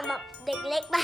สั่งแบบเด็กเล็กมา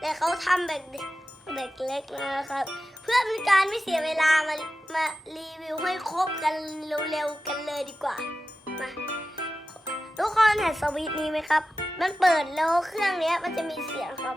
แต่เขาทำแบบเด็กเด็กเล็กนะครับ เพื่อเป็นการไม่เสียเวลามามารีวิวให้ครบกันเร็วๆกันเลยดีกว่ามาทุกคนเห็นสวิตนี้ไหมครับ มันเปิดแล้วเครื่องนี้มันจะมีเสียงครับ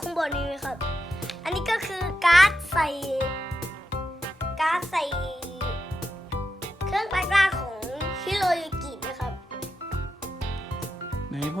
ข้างบนนี้ไหมครับ อันนี้ก็คือการ์ดใส่ การ์ดใส่ เครื่องปลงร่า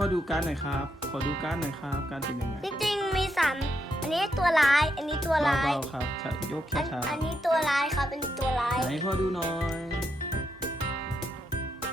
พ่อดูการ์ดหน่อยครับ ขอดูการ์ดหน่อยครับ การ์ดเป็นยังไงจริงๆมีสามอันนี้ตัวร้าย อันนี้ตัวร้าย เบาๆครับช้ายกอันช้าอันนี้ตัวร้ายครับอันนี้ตัวร้าย ๆไหนพ่อดูหน่อย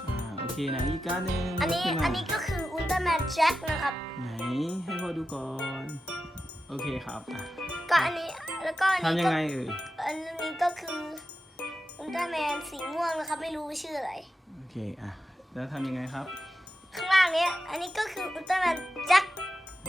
อ่าโอเคไหนอีกการ์ดหนึ่งอันนี้ยกขึ้มาอันนี้ก็คืออุลตร้าแมนแจ็คนะครับ ไหนให้พ่อดูก่อน โอเคครับอะก็อันนี้แล้วก็อันทำนี้ยังก็ไงเอ่ย อันนี้ก็คืออุลตร้าแมนสีม่วงนะครับ ไม่รู้ชื่ออะไร โอเค อะ แล้วทำยังไงครับ ข้างล่างเนี้ย อันนี้ก็คืออุลตร้าแมนแจ็ค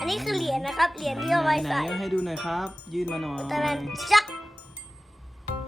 อันนี้คือเหรียญนะครับ เหรียญที่เอาไว้ไหนใส่ๆให้ดูหน่อยครับ ยื่นมาหน่อยอุลตร้าแมนแจ็ค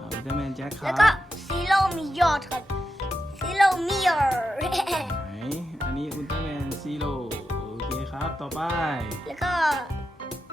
อ่าอุลตร้าแมนแจ็คคแล้รัวบก็ซีโร่มียอดครับซีโร่มียอดไหนอันนี้อุลตร้าแมนซีโร่โอเคครับ ต่อไป แล้วก็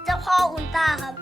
เจ้าพ่ออุลตร้าครับ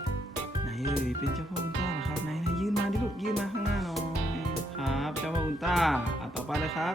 ไหนเอ่ยเป็นเจ้าพ่ออุลตร้าเหรอครับไหนไหนยื่นมาดิลูกยื่นมาข้างหน้าหน่อยครับ เจ้าพ่ออุลตร้าอะต่อไปเลยครับ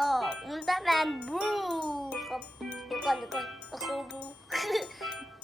ก็อุลตร้าแมนบลูครับเดี๋ยวก่อนเดี๋ยวก่อนโอ้โหบลู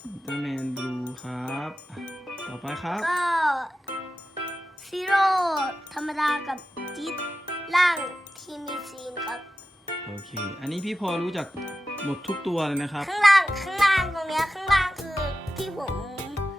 อุลตร้าแมนบลูครับอะต่อไปครับ ก็ซีโร่ธรรมดากับจี๊ดล่างทีมีซีนครับ โอเค อันนี้พี่พอรู้จักหมดทุกตัวเลยนะครับ ข้างล่างข้างล่างตรงเนี้ยข้างล่างคือที่ผม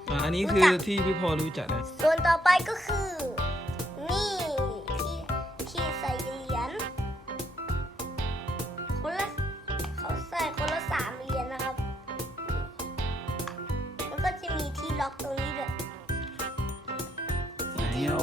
อะอันนี้รู้คือจักที่พี่พอรู้จักนะ ส่วนต่อไปก็คือ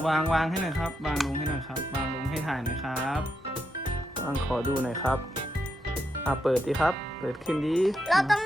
วางวางให้หน่อยครับ วางลงให้หน่อยครับ วางลงให้ถ่ายหน่อยครับวางขอดูหน่อยครับ อะเปิดดิครับ เปิดขึ้นดีเราต้อง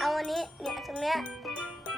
เอาอันนี้เนี่ยตรงเนี้ย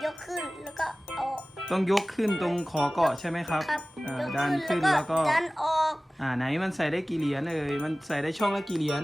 ยกขึ้นแล้วก็เอาต้องยกขึ้นตรงขอเกาะใช่ไหมครับครับอ่ายกดันขึ้นแล้แล้ววก็ก็ดันออก อ่าไหนมันใส่ได้กี่เหรียญเอ่ยมันใส่ได้ช่องละกี่เหรียญ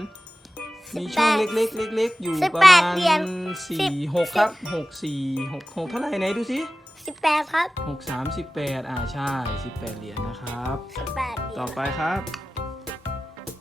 สิบมีช่องแปดเล็กๆเล็กๆอยู่สิบประแปมาดณเหรียญสี่สิบหกครับหกสี่หกหกเท่าไหร่ไหนดูสิ สิบแปดครับหกสามสิบแปดอ่าใช่สิบแปดเหรียญนะครับ สิบแปดเหรียญต่อไปครับ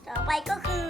ต่อไปก็คือ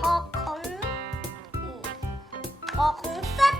หอกของนี่หอกของเซ็ต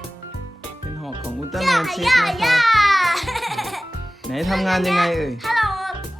เป็นหอกของอุลตร้าแมย่านเซตย่านะคย่ารับไหนทำงานยังไงเอ่ยถ้าเรา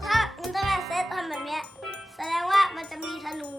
ถ้าอุลตร้าแมนเซตทำแบบเนี้ยแสดงว่ามันจะมีธนู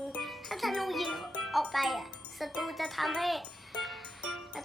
ถ้าธนูยิงออกไปอะศัตรูจะทำให้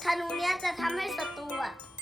ธนูเนี้ยจะทำให้ศัตรูอะแ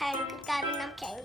ข็งกลายเป็นน้ำแข็ง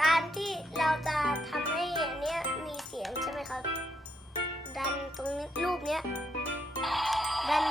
การที่เราจะทำให้อันเนี้ยมีเสียงใช่ไหมครับ ดันตรงนี้รูปเนี้ยดัน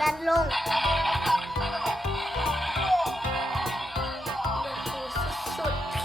ดันลงสุดๆ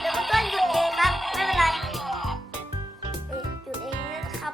เดี๋ยวมันก็หยุดเองครับไม่เป็นไรหยุดเองนะครับ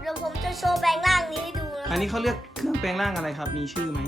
เดี๋ยวผมจะโชว์แปลงร่างนี้ให้ดูนะอันนี้เขาเรียกเครื่องแปลงร่างอะไรครับ มีชื่อไหม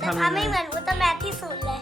แต่ทำยังทำไงไม่เหมือนอุลตร้าแมนที่สุดเลย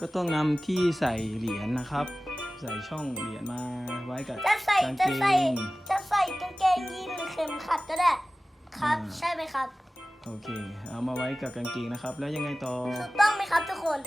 ก็ต้องนำที่ใส่เหรียญนะครับ ใส่ช่องเหรียญมาไว้กับจะใส่กางจะเกใส่งจะใส่กางเกงยีนหรือเข็มขัดก็ได้ ครับอ่าใช่ไหมครับ โอเค เอามาไว้กับกางเกงนะครับ แล้วยังไงต่อ ถูกต้องไหมครับทุกคน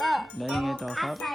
ก็แล้วยังไงต่อครับ เาใส่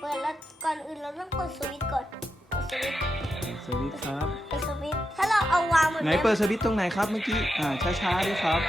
เปิดแล้วก่อนอื่นเราต้องกดสวิตช์ก่อนกดสวิตช์ สวิตช์ครับกดสวิตช์ถ้าเราเอาวางบนไหนเปิดสวิตช์ตรงไหนครับเมื่อกี้ อ่า ช้าๆด้วยครับ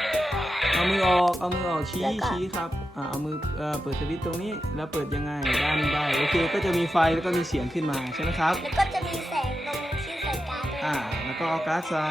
เอามือออก เอามือออกชี้ชี้ครับ อ่า เอามือเอ่อเปิดสวิตช์ตรงนี้ แล้วเปิดยังไง ด้านได้ โอเค ก็จะมีไฟแล้วก็มีเสียงขึ้นมาใช่ไหมครับ แล้วก็จะมีแสงตรงที่ใส่การ์ดด้วยอ่า แล้วก็เอาการ์ดใส่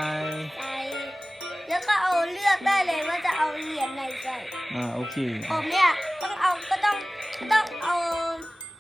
ใส่แล้วก็เอาเลือกได้เลยว่าจะเอาเหรียญไหนใส่อ่า โอเค ผมเนี่ยต้องเอาก็ต้องต้องเอา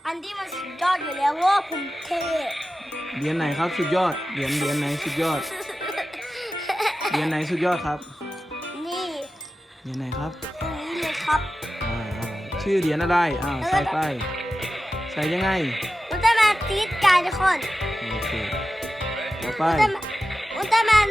อันที่มันสุดยอดอยู่แล้วเพราะว่าผมเท่ เหรียญไหนครับสุดยอด เหรียญเหรียญไหนสุดยอด เหรียญไหนสุดยอดครับ นี่เหรียญไหนครับตรงนี้เลยครับอ่าอ่าชื่อเหรียญอะไรอ้าวใส่ไป ใส่ยังไงอุลตร้าแมนตีดการทุกคนโอเคต่อไปอุลตร้าแมนอุลตร้าแมน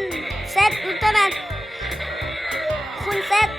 เซตอุลตร้าแมนคุณเซต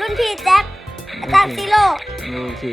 รุ่นพี่แจ็คอาจารย์ซีโร่โอเค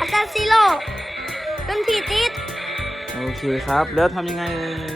อาจารย์ซีโร่รุ่นพี่ตีด โอเคครับ แล้วทำยังไงเอ่ย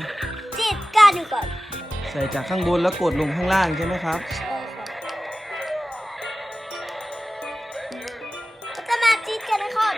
จีดการอยู่ก่อนใส่จากข้างบนแล้วกดลงข้างล่างใช่ไหมครับ ใช่ครับอุลตร้าแมนจีดกันทุกคน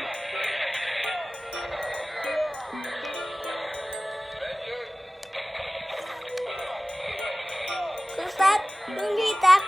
คือแซดรุ่นพี่แจ็ค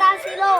ตาซิโร่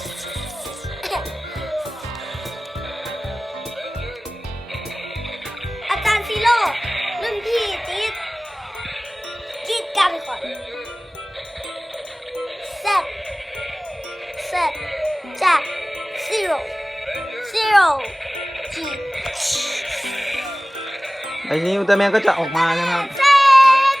ไอ้ทีนี้อุลตร้าแมนก็จะออกมาใช่ไหมครับ set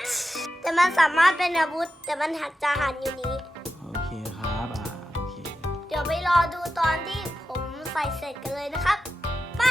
แต่มันสามารถเป็นอาวุธ แต่มันหักจะหันอยู่นี้ โอเคครับอ่าโอเค เดี๋ยวไปรอดูตอนที่ผมใส่เสร็จกันเลยนะครับ ไป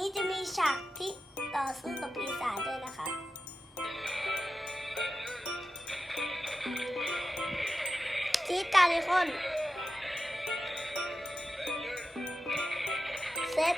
นี้จะมีฉากที่ต่อสู้กับปีศาจด้วยนะคะจีดกาเลยคนเซต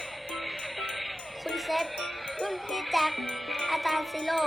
คุณเซตรุ่นพี่แจ็คอาจารย์ซิโร่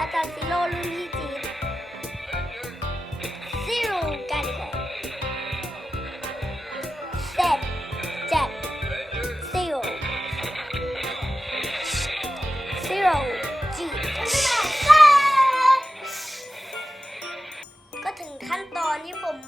อาจารย์ซิโร่รุ่นพี่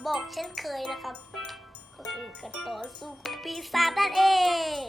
บอกเช่นเคยนะครับ ก็คือการต่อสู้ปีศาจนั่นเอง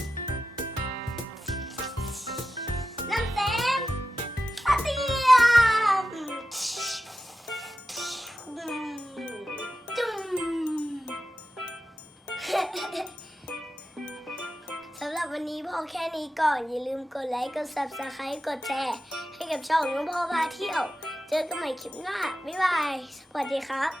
สำหรับวันนี้พอแค่นี้ก่อน อย่าลืมกดไลค์กด subscribe กดแชร์ ให้กับช่องน้องพ่อพาเที่ยว เจอกันใหม่คลิปหน้า บ๊ายบาย สวัสดีครับ